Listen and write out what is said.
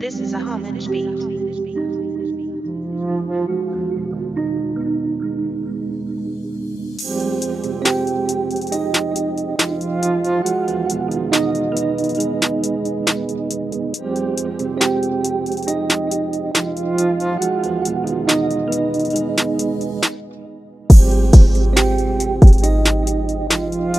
This is a homage beat.